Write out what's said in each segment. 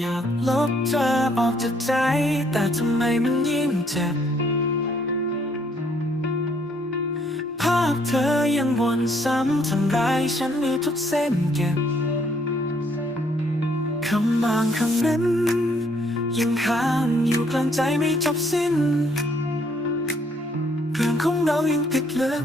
อยากลบเธอออกจากใจ แต่ทำไมมันยิ่งเจ็บ ภาพเธอยังวนซ้ำทำร้ายฉันในทุกเส้นเก็บคำบางคำนั้น ยังค้างอยู่กลางใจไม่จบสิ้น เรื่องของเรายังติดลึก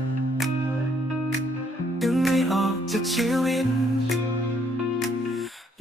ดึงไม่ออกจากชีวิต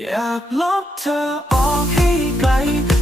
อยากลบเธอ ออกให้ไกล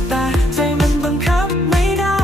แต่ใจมันบังคับไม่ได้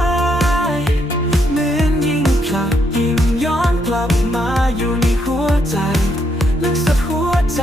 เหมือนยิ่งผลักยิ่งย้อนกลับมาอยู่ในหัวใจ ลึกสุดหัวใจ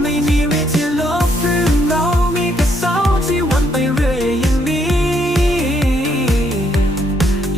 ไม่มีวิธีลบเรื่องเรามีแต่เศร้าที่วนไปเรื่อยอย่างนี้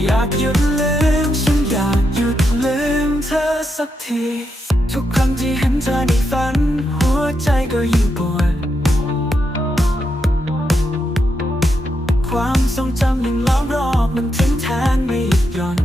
อยากหยุดลืมฉันอยากหยุดลืมเธอสักที ทุกครั้งที่เห็นเธอในฝัน ความทรงจำยังล้อมรอบมันทิ้งแทนไม่หยุดหย่อน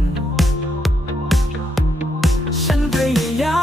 ฉันพยายา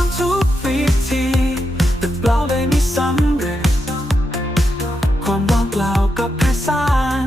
มทุกวิธีแต่เปล่าเลยไม่สำเร็จ ความว่างเปล่ากับแค่สร้าง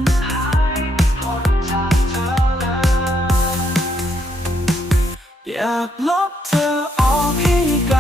อยากลบเธอออกให้ไกล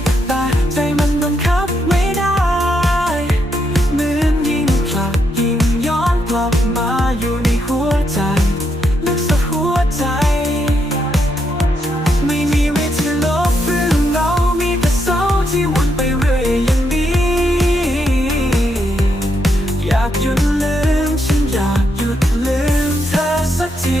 หยุดลืมฉันอยากหยุดลืมเธอสักที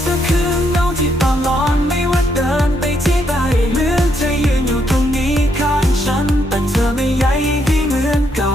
เธอคือเงาที่ตลอดไม่ว่าเดินไปที่ใดเหมือนเธอยืนอยู่ตรงนี้ข้างฉัน แต่เธอไม่ใยที่เหมือนเก่า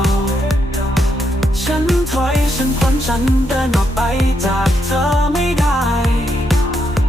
ฉันถอยฉันพ้นฉันเดินออกไปจากเธอไม่ได้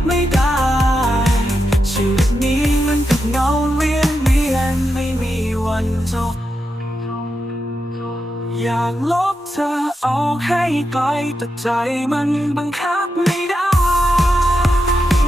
ไม่ได้ชีวิตนี้มันกับเงาเวียนเวียนไม่มีวันจบ อยากลบเธอออกให้ไกลแต่ใจมันบังคับไม่ได้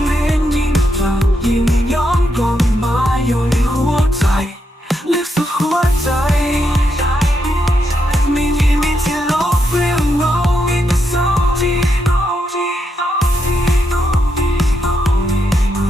เหมือนยิ่งเปล่ายิ่งย้อนกลับมาอยู่ในหัวใจลึกสุดหัวใจไม่มีวิธีลบเรื่องเรามีแต่เศร้าที่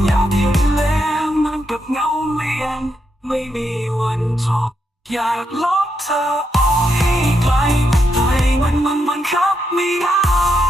อยากเห็นแล้วมันกับเงาเวียนไม่มีวันจบอยากลบเธอออกให้ ไปปมันมันบังคับไม่ได้